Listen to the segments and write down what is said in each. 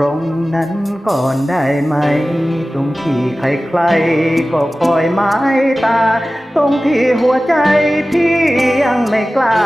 รงนั้นก่อนได้ไหม ตรงที่ใครๆก็คอยหมายตา ตรงที่หัวใจพี่ยังไม่กล้า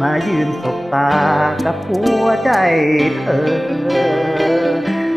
มายืนสบตากับหัวใจเธอ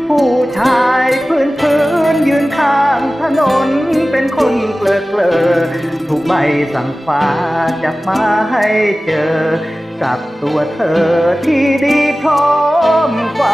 ผู้ชายพื้นพื้นยืนข้างถนนเป็นคนเกลอเกลอถูกใบสั่งฟ้าจับมาให้เจอ กับตัวเธอที่ดีพร้อมกว่า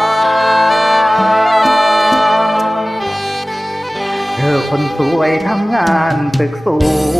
คนสวยทำงานตึกสู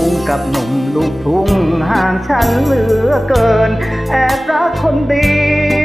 งกับหนุ่มลูกทุ่งห่างฉันเหลือเกิน แอบรักคนดี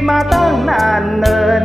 มาตั้งนานเนิน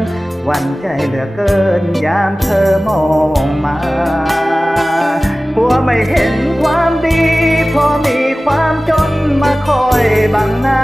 วันใจเหลือเกินยามเธอมองมาหัวไม่เห็นความดีเพอมีความจนมาคอยบังหน้า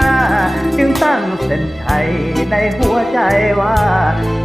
จึงตั้งเส้นชัยในหัวใจว่า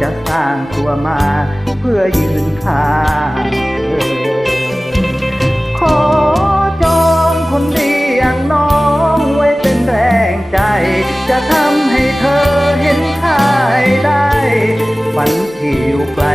จะสร้างตัวมาเพื่อยืนข้างเธอ ไป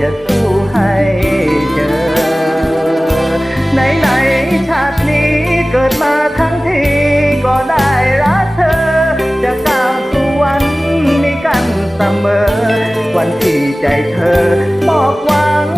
จะสู้ให้เจอ ไหนไหนชาตินี้เกิดมาทั้งทีก็ได้รักเธอ จะก้าวสู่วันนี้กันเสมอ วันที่ใจเธอบอกหวัง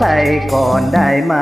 ใครก่อนได้ไหม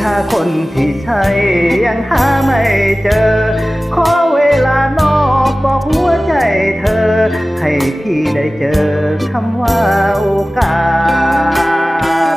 ถ้าคนที่ใช่ยังหาไม่เจอ ขอเวลานอกบอกหัวใจเธอ ให้พี่ได้เจอคำว่าโอกาส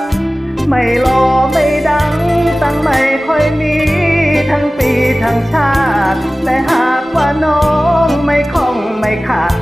ไม่รอไม่ดังตั้งไม่ค่อยมี ทั้งปีทั้งชาติ แต่หากว่าน้องไม่คล่องไม่ขัด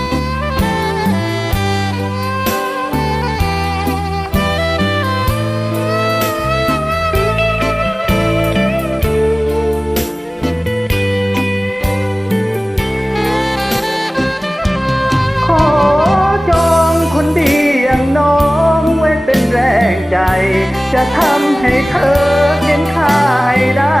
จะทำให้เธอเห็นค่าให้ได้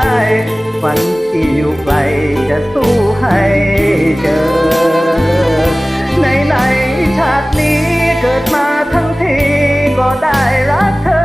ฝันที่อยู่ไกลจะสู้ให้เจอ ในในชาตินี้เกิดมาทั้งทีก็ได้รักเธอ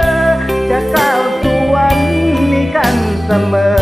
จะก้าวสู่วันนี้กันเสมอ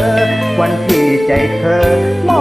วันที่ใจเธอมอบ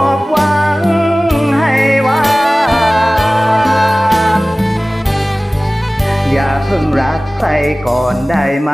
ก่อนได้ไหม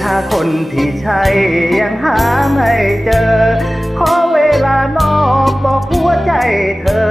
ถ้าคนที่ใช่ยังหาไม่เจอ ขอเวลานอกบอกหัวใจเธอ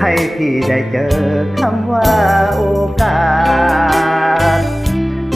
ให้พี่ได้เจอคำว่าโอกาส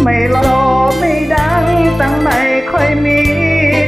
ไม่รอไม่ดังตั้งไม่ค่อยมี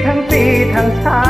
ทั้งปีทั้งชา